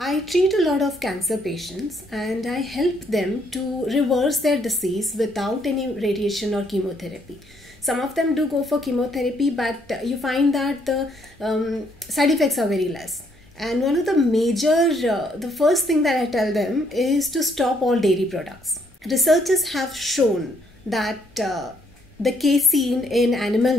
I treat a lot of cancer patients and I help them to reverse their disease without any radiation or chemotherapy. Some of them do go for chemotherapy, but you find that the um, side effects are very less. And one of the major, uh, the first thing that I tell them is to stop all dairy products. Researchers have shown that uh, the casein in animal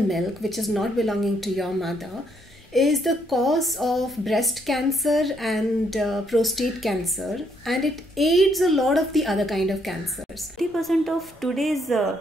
milk, which is not belonging to your mother, is the cause of breast cancer and uh, prostate cancer and it aids a lot of the other kind of cancers. 50% of today's uh,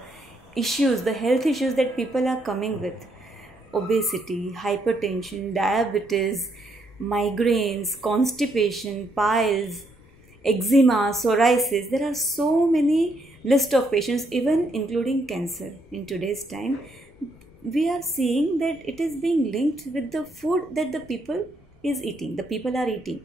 issues the health issues that people are coming with obesity hypertension diabetes migraines constipation piles eczema psoriasis there are so many list of patients even including cancer in today's time we are seeing that it is being linked with the food that the people is eating the people are eating.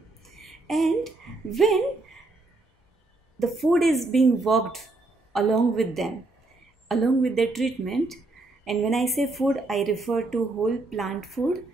And when the food is being worked along with them along with their treatment and when i say food i refer to whole plant food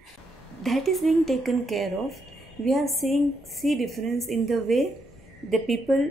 that is being taken care of. We are seeing see difference in the way the people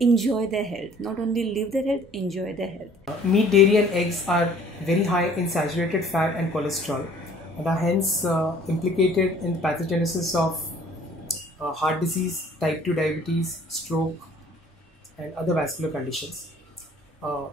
enjoy their health. Not only live their health enjoy their health. Uh, meat dairy and eggs are very high in saturated fat and cholesterol. And are hence uh, implicated in pathogenesis of uh, heart disease type 2 diabetes stroke and other vascular conditions. Uh,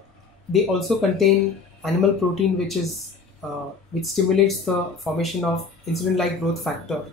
they also contain animal protein which is uh, which stimulates the formation of insulin like growth factor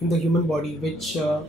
in the human body which uh,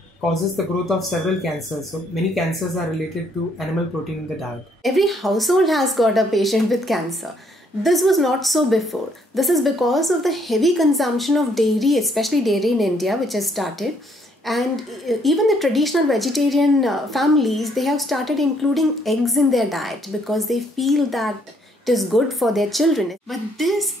causes the growth of several cancers. So many cancers are related to animal protein in the diet. Every household has got a patient with cancer. This was not so before. This is because of the heavy consumption of dairy, especially dairy in India, which has started. And even the traditional vegetarian uh, families, they have started including eggs in their diet because they feel that it is good for their children. But this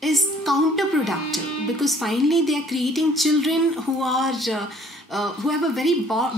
is counterproductive because finally they are creating children who are. Uh, uh, who have a very bo-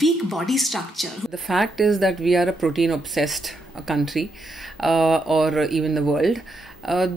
weak body structure. The fact is that we are a protein obsessed uh, country uh, or even the world. Uh,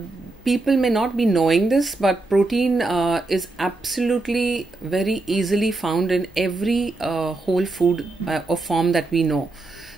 people may not be knowing this, but protein uh, is absolutely very easily found in every uh, whole food or form that we know,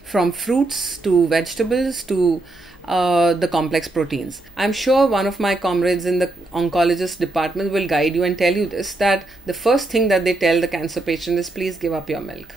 from fruits to vegetables to uh, the complex proteins. I'm sure one of my comrades in the oncologist department will guide you and tell you this that the first thing that they tell the cancer patient is please give up your milk.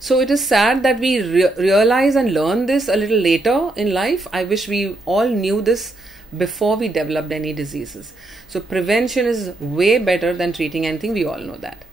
So it is sad that we re- realize and learn this a little later in life. I wish we all knew this before we developed any diseases. So prevention is way better than treating anything. We all know that.